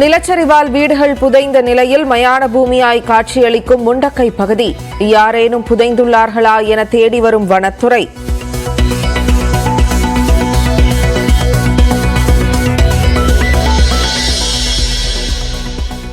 நிலச்சரிவால் வீடுகள் புதைந்த நிலையில் மயான பூமியாய் காட்சியளிக்கும் முண்டக்கை பகுதி. யாரேனும் புதைந்துள்ளார்களா என தேடி வரும் வனத்துறை.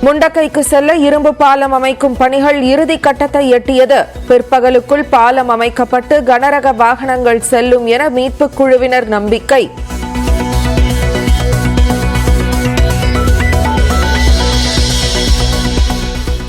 முண்டக்கைக்கு செல்ல இரும்பு பாலம் அமைக்கும் பணிகள் இறுதி கட்டத்தை எட்டியது. பிற்பகலுக்குள் பாலம் அமைக்கப்பட்டு கனரக வாகனங்கள் செல்லும் என மீட்புக் குழுவினர் நம்பிக்கை.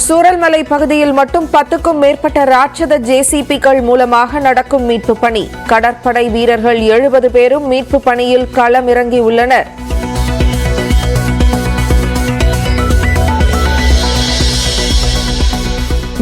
சூரல்மலை பகுதியில் மட்டும் பத்துக்கும் மேற்பட்ட ராட்சத ஜேசிபிக்கள் மூலமாக நடக்கும் மீட்பு பணி. கடற்படை வீரர்கள் எழுபது பேரும் மீட்பு பணியில் களமிறங்கியுள்ளனர்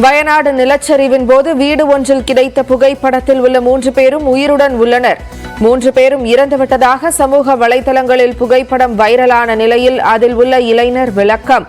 வயநாடு நிலச்சரிவின் போது வீடு ஒன்றில் கிடைத்த புகைப்படத்தில் உள்ள மூன்று பேரும் உயிருடன் உள்ளனர். மூன்று பேரும் இறந்துவிட்டதாக சமூக வலைதளங்களில் புகைப்படம் வைரலான நிலையில் அதில் உள்ள இளைஞர் விளக்கம்.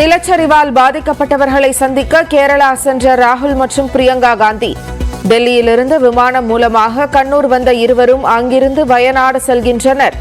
நிலச்சரிவால் பாதிக்கப்பட்டவர்களை சந்திக்க கேரளா சென்ற ராகுல் மற்றும் பிரியங்கா காந்தி. டெல்லியிலிருந்து விமானம் மூலமாக கண்ணூர் வந்த இருவரும் அங்கிருந்து வயநாடு செல்கின்றனர்.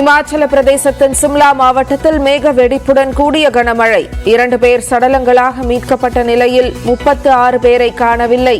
இமாச்சல பிரதேசத்தின் சிம்லா மாவட்டத்தில் மேக வெடிப்புடன் கூடிய கனமழை. இரண்டு பேர் சடலங்களாக மீட்கப்பட்ட நிலையில் முப்பத்து ஆறு பேரை காணவில்லை.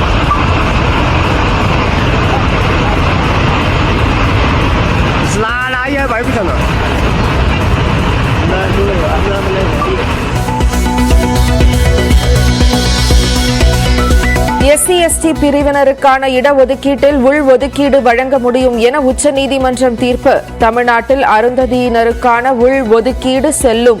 எஸ்சி எஸ்டி பிரிவினருக்கான இடஒதுக்கீட்டில் உள்ஒதுக்கீடு வழங்க முடியும் என உச்சநீதிமன்றம் தீர்ப்பு. தமிழ்நாட்டில் அருந்ததியினருக்கான உள்ஒதுக்கீடு செல்லும்.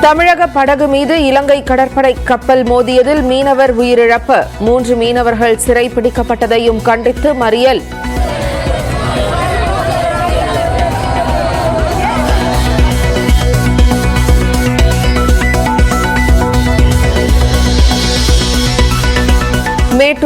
தமிழக படகு மீது இலங்கை கடற்படை கப்பல் மோதியதில் மீனவர் உயிரிழப்பு. மூன்று மீனவர்கள் சிறைப்பிடிக்கப்பட்டதையும் கண்டித்து மறியல்.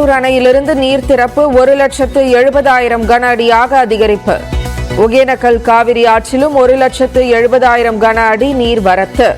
மேட்டூர் அணையிலிருந்து நீர் திறப்பு ஒரு லட்சத்து எழுபதாயிரம் கன அடியாக அதிகரிப்பு. ஒகேனக்கல் காவிரி ஆற்றிலும் ஒரு லட்சத்து எழுபதாயிரம் கன அடி நீர் வரத்து.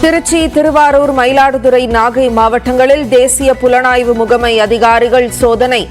திருச்சி திருவாரூர் மயிலாடுதுறை நாகை மாவட்டங்களில் தேசிய புலனாய்வு முகமை அதிகாரிகள் சோதனை.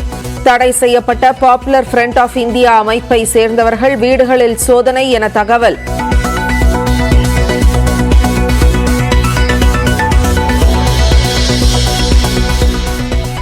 தடை செய்யப்பட்ட பாப்புலர் ஃப்ரண்ட் ஆஃப் இந்தியா அமைப்பை சேர்ந்தவர்கள் வீடுகளில் சோதனை என தகவல்.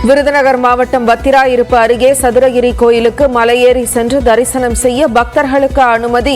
விருதுநகர் மாவட்டம் பத்திராயிருப்பு அருகே சதுரகிரி கோயிலுக்கு மலையேறி சென்று தரிசனம் செய்ய பக்தர்களுக்கு அனுமதி.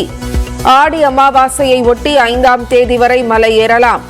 ஆடி அமாவாசையை ஒட்டி ஐந்தாம் தேதி வரை மலை ஏறலாம்.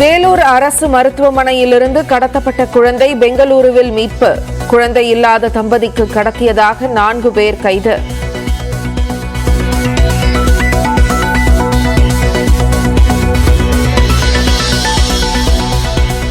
வேலூர் அரசு மருத்துவமனையிலிருந்து கடத்தப்பட்ட குழந்தை பெங்களூருவில் மீட்பு. குழந்தை இல்லாத தம்பதிக்கு கடத்தியதாக நான்கு பேர் கைது.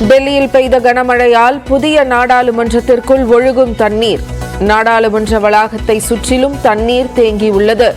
டெல்லியில் பெய்த கனமழையால் புதிய நாடாளுமன்றத்திற்குள் ஒழுகும் தண்ணீர். நாடாளுமன்ற வளாகத்தை சுற்றிலும் தண்ணீர் தேங்கியுள்ளது.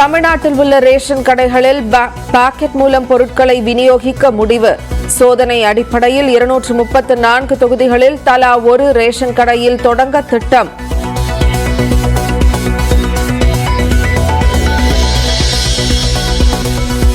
தமிழ்நாட்டில் உள்ள ரேஷன் கடைகளில் பாக்கெட் மூலம் பொருட்களை விநியோகிக்க முடிவு. சோதனை அடிப்படையில் இருநூற்று முப்பத்து நான்கு தொகுதிகளில் தலா ஒரு ரேஷன் கடையில் தொடங்க திட்டம்.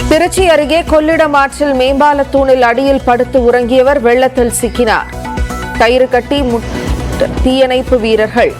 திருச்சி அருகே கொள்ளிடம் ஆற்றில் மேம்பால தூணில் அடியில் படுத்து உறங்கியவர் வெள்ளத்தில் சிக்கினார். கயிறு கட்டி தீயணைப்பு வீரர்கள்.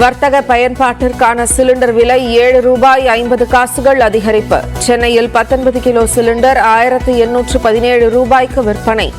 வர்த்தக பயன்பாட்டிற்கான சிலிண்டர் விலை ஏழு ரூபாய் ஐம்பது காசுகள் அதிகரிப்பு. சென்னையில் பத்தொன்பது கிலோ சிலிண்டர் ஆயிரத்து எண்ணூற்று பதினேழு ரூபாய்க்கு விற்பனை.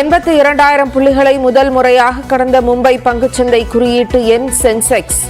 எண்பத்தி இரண்டாயிரம் புள்ளிகளை முதல் முறையாக கடந்த மும்பை பங்குச்சந்தை குறியீட்டு எண் சென்செக்ஸ்.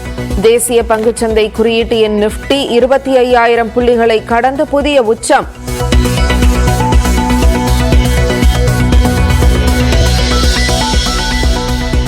தேசிய பங்குச்சந்தை குறியீட்டு எண் நிப்டி இருபத்தி ஐயாயிரம் புள்ளிகளை கடந்து புதிய உச்சம்.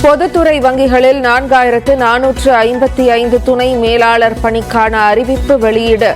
பொதுத்துறை வங்கிகளில் நான்காயிரத்து நானூற்று ஐம்பத்தி ஐந்து துணை மேலாளர் பணிக்கான அறிவிப்பு வெளியீடு.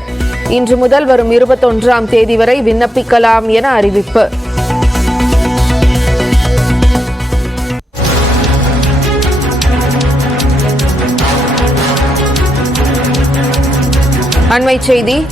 இன்று முதல் வரும் இருபத்தொன்றாம் தேதி வரை விண்ணப்பிக்கலாம் என அறிவிப்பு. அண்மை செய்தி.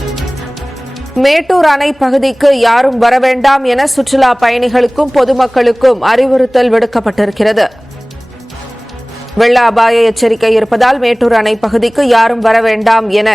மேட்டூர் அணை பகுதிக்கு யாரும் வர வேண்டாம் என சுற்றுலா பயணிகளுக்கும் பொதுமக்களுக்கும் அறிவுறுத்தல் விடுக்கப்பட்டிருக்கிறது. வெள்ள அபாய எச்சரிக்கை இருப்பதால் மேட்டூர் அணை பகுதிக்கு யாரும் வர வேண்டாம் என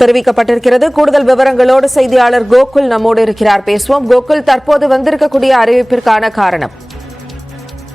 தெரிவிக்கப்பட்டிருக்கிறது. கூடுதல் விவரங்களோடு செய்தியாளர் கோகுல் நம்மோடு இருக்கிறார். பேசுவோம். கோகுல் தற்போது வந்திருக்கக்கூடிய அறிவிப்பிற்கான காரணம்?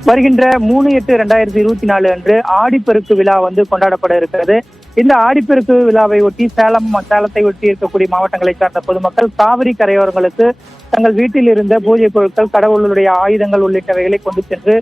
வருகின்ற மூணு எட்டு இரண்டாயிரத்தி இருபத்தி நாலு அன்று ஆடிப்பெருக்கு விழா வந்து கொண்டாடப்பட இருக்கிறது. இந்த ஆடிப்பெருக்கு விழாவை ஒட்டி சேலம் சேலத்தை ஒட்டி இருக்கக்கூடிய மாவட்டங்களை சார்ந்த பொதுமக்கள் காவிரி கரையோரங்களுக்கு தங்கள் வீட்டில் இருந்த பூஜை பொருட்கள் கடவுளுடைய ஆயுதங்கள் உள்ளிட்டவைகளை கொண்டு சென்று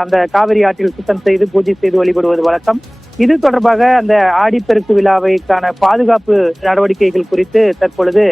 அந்த காவிரி ஆற்றில் சுத்தம் செய்து பூஜை செய்து வழிபடுவது வழக்கம். இது தொடர்பாக அந்த ஆடிப்பெருக்கு விழாவைக்கான பாதுகாப்பு நடவடிக்கைகள் குறித்து தற்பொழுது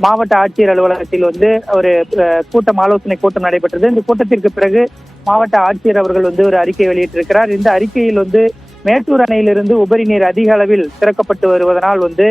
மாவட்ட ஆட்சியர் அலுவலகத்தில் வந்து ஒரு அஹ், கூட்டம் ஆலோசனை கூட்டம் நடைபெற்றது. இந்த கூட்டத்திற்கு பிறகு மாவட்ட ஆட்சியர் அவர்கள் வந்து ஒரு அறிக்கை வெளியிட்டிருக்கிறார். இந்த அறிக்கையில் வந்து மேட்டூர் அணையிலிருந்து உபரி நீர் அதிக அளவில் திறக்கப்பட்டு வருவதனால் வந்து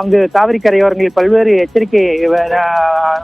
அங்கு காவிரி கரையோரங்களில் பல்வேறு எச்சரிக்கை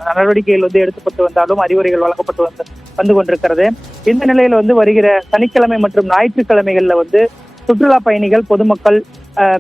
நடவடிக்கைகள் வந்து எடுக்கப்பட்டு வந்தாலும் அறிவுரைகள் வழங்கப்பட்டு வந்து வந்து கொண்டிருக்கிறது. இந்த நிலையில் வந்து வருகிற சனிக்கிழமை மற்றும் ஞாயிற்றுக்கிழமைகளில் வந்து சுற்றுலா பயணிகள் பொதுமக்கள்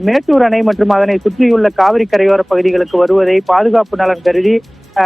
மேட்டூர் அணை மற்றும் அதனை சுற்றியுள்ள காவிரி கரையோர பகுதிகளுக்கு வருவதை பாதுகாப்பு நலன் கருதி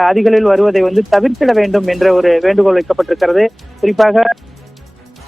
அதிகளில் வருவதை வந்து தவிர்த்திட வேண்டும் என்ற ஒரு வேண்டுகோள் வைக்கப்பட்டிருக்கிறது. குறிப்பாக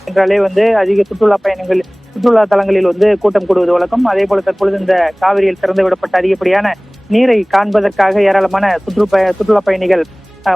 என்றாலே வந்து அதிக சுற்றுலா பயணிகள் சுற்றுலா தலங்களில் வந்து கூட்டம் கூடுவது வழக்கம். அதே போல தற்பொழுது இந்த காவிரியில் திறந்து விடப்பட்ட அதிகப்படியான நீரை காண்பதற்காக ஏராளமான சுற்று சுற்றுலா பயணிகள்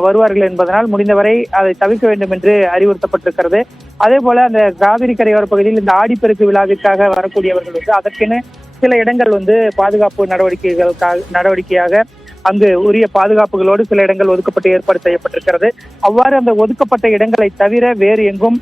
வருவார்கள் என்பதனால் முடிந்தவரை அதை தவிர்க்க வேண்டும் என்று அறிவுறுத்தப்பட்டிருக்கிறது. அதே போல அந்த காவிரி கரையோர பகுதியில் இந்த ஆடிப்பெருக்கு விழாவிற்காக வரக்கூடியவர்கள் வந்து அதற்கென சில இடங்கள் வந்து பாதுகாப்பு நடவடிக்கைகளுக்காக நடவடிக்கையாக அங்கு உரிய பாதுகாப்புகளோடு சில இடங்கள் ஒதுக்கப்பட்டு ஏற்பாடு செய்யப்பட்டிருக்கிறது. அவ்வாறு அந்த ஒதுக்கப்பட்ட இடங்களை தவிர வேறு எங்கும்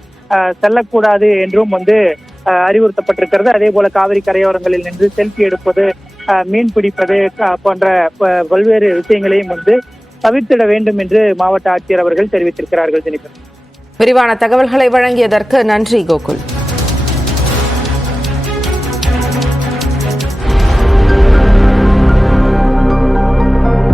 செல்லக்கூடாது என்றும் வந்து அஹ், அறிவுறுத்தப்பட்டிருக்கிறது. அதே போல காவிரி கரையோரங்களில் நின்று செல்ஃபி எடுப்பது அஹ், மீன் பிடிப்பது போன்ற பல்வேறு விஷயங்களையும் வந்து தவிர்த்திட வேண்டும் என்று மாவட்ட ஆட்சியர் அவர்கள் தெரிவித்திருக்கிறார்கள் ஜெனிபர் விரிவான தகவல்களை வழங்கியதற்கு நன்றி கோகுல்.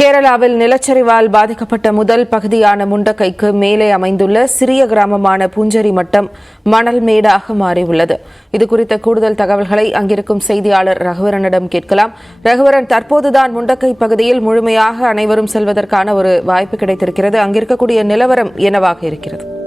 கேரளாவில் நிலச்சரிவால் பாதிக்கப்பட்ட முதல் பகுதியான முண்டக்கைக்கு மேலே அமைந்துள்ள சிறிய கிராமமான பூஞ்சேரி மட்டம் மணல் மேடாக மாறியுள்ளது. இது குறித்த கூடுதல் தகவல்களை அங்கிருக்கும் செய்தியாளர் ரகுவரனிடம் கேட்கலாம். ரகுவரன் தற்போதுதான் முண்டக்கை பகுதியில் முழுமையாக அனைவரும் செல்வதற்கான ஒரு வாய்ப்பு கிடைத்திருக்கிறது. அங்கிருக்கக்கூடிய நிலவரம் என்னவாக இருக்கிறது?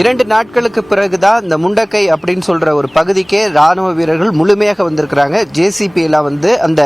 இரண்டு நாட்களுக்கு பிறகுதான் இந்த முண்டக்கை அப்படின்னு சொல்ற ஒரு பகுதிக்கே ராணுவ வீரர்கள் முழுமையாக வந்திருக்கிறாங்க. ஜேசிபி எல்லாம் வந்து அந்த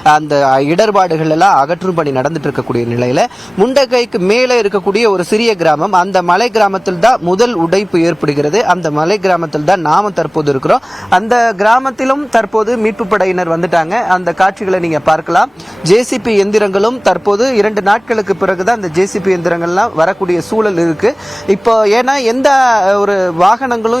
அந்த இடர்பாடுகள் எல்லாம் அகற்றும் பணி நடந்துட்டு இருக்கக்கூடிய நிலையில முண்டக்கைக்கு மேலே இருக்கக்கூடிய ஒரு சிறிய கிராமம் அந்த மலை கிராமத்தில் தான் முதல் உடைப்பு ஏற்படுகிறது. அந்த மலை கிராமத்தில் தான் நாம தற்போது இருக்கிறோம். அந்த கிராமத்திலும் தற்போது மீட்பு படையினர் வந்துட்டாங்க. அந்த காட்சிகளை நீங்க பார்க்கலாம். ஜேசிபி எந்திரங்களும் தற்போது இரண்டு நாட்களுக்கு பிறகுதான் அந்த ஜேசிபி எந்திரங்கள்லாம் வரக்கூடிய சூழல் இருக்கு. இப்போ ஏன்னா எந்த ஒரு வாகனங்களும்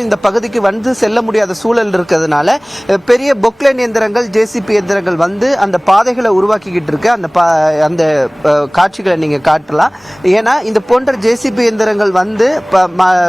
இந்த பகுதிக்கு வந்து செல்ல முடியாத சூழல் இருக்கிறதுனால பெரிய பொக்லைன் இயந்திரங்கள் ஜேசிபி எந்திரங்கள் வந்து அந்த பாதைகளை உருவாக்கிக்கிட்டு இருக்கு. அந்த பா- அந்த காட்சிகளை நீங்கள் காட்டலாம். ஏன்னா இந்த போன்ற ஜேசிபி இயந்திரங்கள் வந்து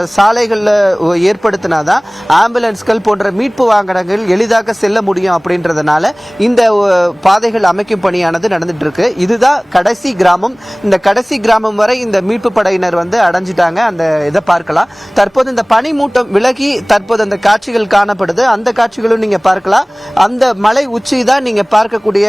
சாலைகளில் ம- சாலைகள்ல ஏற்படுத்தினாதான் ஆம்புலன்ஸ்கள் போன்ற மீட்பு வாகனங்கள் எளிதாக செல்ல முடியும் அப்படின்றதுனால இந்த பாதைகள் அமைக்கும் பணியானது நடந்துட்டு இருக்கு. இதுதான் கடைசி கிராமம். இந்த கடைசி கிராமம் வரை இந்த மீட்பு படையினர் வந்து அடைஞ்சிட்டாங்க. அந்த இதை பார்க்கலாம். தற்போது இந்த பனிமூட்டம் விலகி தற்போது அந்த காட்சிகள் காணப்படுது. அந்த காட்சிகளும் நீங்க பார்க்கலாம். அந்த மலை உச்சி தான் நீங்க பார்க்கக்கூடிய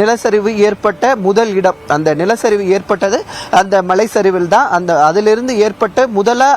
நிலச்சரிவு ஏற்பட்ட முதல் இடம். அந்த நிலச்சரிவு ஏற்பட்டது அந்த மலை சரிவில் தான். அந்த அதிலிருந்து ஏற்பட்ட முதலா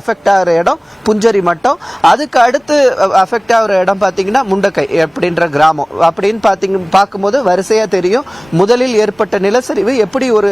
அஃபெக்ட் ஆகிற இடம் புஞ்சரி மட்டும். அதுக்கு அடுத்து அஃபெக்ட் ஆகிற இடம் பார்த்தீங்கன்னா முண்டக்கை அப்படின்ற கிராமம். அப்படின்னு பார்த்தீங்க பார்க்கும்போது வரிசையா தெரியும். முதலில் ஏற்பட்ட நிலச்சரிவு எப்படி ஒரு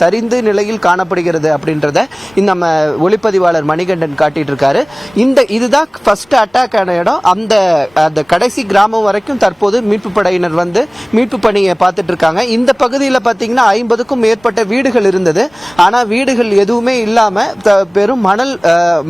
சரிந்து நிலையில் காணப்படுகிறது அப்படின்றத நம்ம ஒளிப்பதிவாளர் மணிகன் சூப்பரிண்டென்டென்ட் காட்டிட்டு இருக்காரு. இந்த இதுதான் ஃபர்ஸ்ட் அட்டாக் ஆன இடம். அந்த அந்த கடைசி கிராமம் வரைக்கும் தற்போது மீட்பு படையினர் வந்து மீட்பு பணியை பார்த்துட்டு இருக்காங்க. இந்த பகுதியில் பார்த்தீங்கன்னா ஐம்பதுக்கும் மேற்பட்ட வீடுகள் இருந்தது. ஆனால் வீடுகள் எதுவுமே இல்லாமல் த- பெரும் மணல்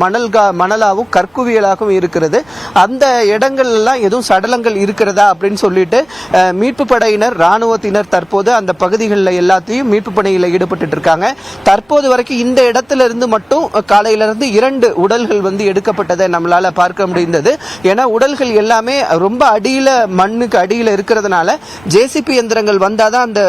மணல்கா மணல் கா- கற்குவியலாகவும் இருக்கிறது. அந்த இடங்கள் எல்லாம் எதுவும் சடலங்கள் இருக்கிறதா அப்படின்னு சொல்லிட்டு மீட்பு படையினர் ராணுவத்தினர் தற்போது அந்த பகுதிகளில் எல்லாத்தையும் மீட்பு பணியில் ஈடுபட்டு இருக்காங்க. தற்போது வரைக்கும் இந்த இடத்துல இருந்து மட்டும் காலையில இருந்து இரண்டு உடல்கள் வந்து எடுக்கப்பட்டதை நம்மளால பார்க்க முடிந்தது. ஏன்னா உடல்கள் எல்லாமே ரொம்ப அடியில மண்ணுக்கு அடியில இருக்கிறதுனால ஜேசிபி எந்திரங்கள் வந்தாதான் அந்த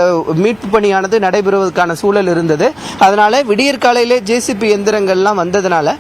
மீட்பு பணியானது நடைபெறுவதற்கான சூழல் இருந்தது. அதனால விடியற் காலையிலே ஜேசிபி எந்திரங்கள்லாம் வந்ததுனால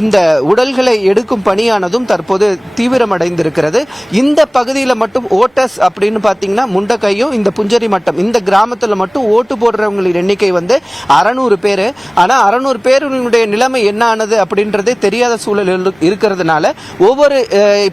இந்த உடல்களை எடுக்கும் பணியானதும் தற்போது தீவிரமடைந்திருக்கிறது. இந்த பகுதியில் மட்டும் ஓட்டஸ் அப்படின்னு பார்த்தீங்கன்னா முண்டக்கையும் இந்த புஞ்சரி மட்டம் இந்த கிராமத்தில் மட்டும் ஓட்டு போடுறவங்களின் எண்ணிக்கை வந்து அறநூறு பேர். ஆனால் அறநூறு பேருடைய நிலைமை என்ன ஆனது அப்படின்றதே தெரியாத சூழல் இருக்கிறதுனால ஒவ்வொரு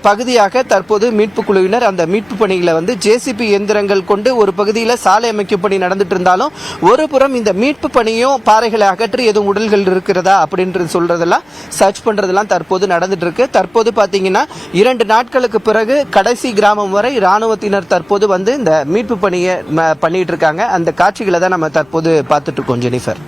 பகுதியாக தற்போது மீட்பு குழுவினர் அந்த மீட்பு பணிகளை வந்து ஜேசிபி இயந்திரங்கள் கொண்டு ஒரு பகுதியில் சாலை அமைக்கும் பணி நடந்துட்டு இருந்தாலும் ஒரு புறம் இந்த மீட்பு பணியும் பாறைகளை அகற்றி எதுவும் உடல்கள் இருக்கிறதா அப்படின்றது சொல்றதெல்லாம் சர்ச் பண்றதெல்லாம் தற்போது நடந்துட்டு இருக்கு தற்போது பாத்தீங்கன்னா இரண்டு நாட்களுக்கு பிறகு கடைசி கிராமம் வரை ராணுவத்தினர் தற்போது வந்து இந்த மீட்பு பணியை பண்ணிட்டு இருக்காங்க அந்த காட்சிகளை தான் நம்ம தற்போது பார்த்துட்டு இருக்கோம் ஜெனிஃபர்.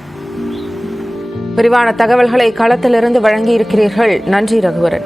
விரிவான தகவல்களை களத்திலிருந்து வழங்கியிருக்கிறீர்கள். நன்றி ரகுவரன்.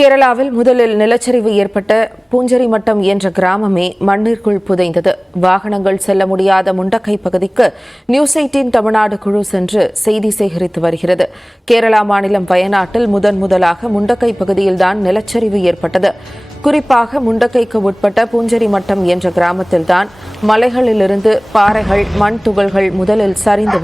கேரளாவில் முதலில் நிலச்சரிவு ஏற்பட்ட பூஞ்சரிமட்டம் என்ற கிராமமே மண்ணிற்குள் புதைந்தது. வாகனங்கள் செல்ல முடியாத முண்டக்கை பகுதிக்கு நியூஸ் எயிட்டீன் தமிழ்நாடு குழு சென்று செய்தி சேகரித்து வருகிறது. கேரளா மாநிலம் வயநாட்டில் முதன் முதலாக முண்டக்கை பகுதியில்தான் நிலச்சரிவு ஏற்பட்டது. குறிப்பாக முண்டக்கைக்கு உட்பட்ட பூஞ்சரிமட்டம் என்ற கிராமத்தில்தான் மலைகளிலிருந்து பாறைகள் மண் துகள்கள் முதலில் சரிந்து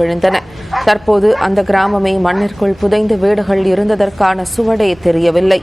விழுந்தன. தற்போது அந்த கிராமமே மண்ணிற்குள் புதைந்து வீடுகள் இருந்ததற்கான சுவடே தெரியவில்லை.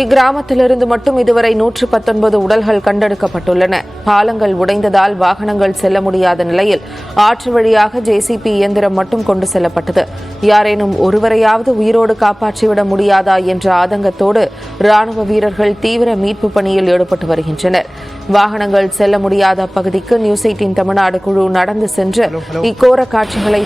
இக்கிராமத்திலிருந்து மட்டும் இதுவரை நூற்று பத்தொன்பது உடல்கள் கண்டெடுக்கப்பட்டுள்ளன. பாலங்கள் உடைந்ததால் வாகனங்கள் செல்ல முடியாத நிலையில் ஆற்று வழியாக ஜேசிபி இயந்திரம் மட்டும் கொண்டு செல்லப்பட்டது. யாரேனும் ஒருவரையாவது உயிரோடு காப்பாற்றிவிட முடியாதா என்ற ஆதங்கத்தோடு ராணுவ வீரர்கள் தீவிர மீட்பு பணியில் ஈடுபட்டு வருகின்றனர். வாகனங்கள் செல்ல முடியாத பகுதிக்கு நியூஸ் எயிட்டின் தமிழ்நாடு குழு நடந்து சென்று இக்கோர காட்சிகளை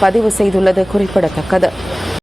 பதிவு செய்துள்ளது குறிப்பிடத்தக்கது.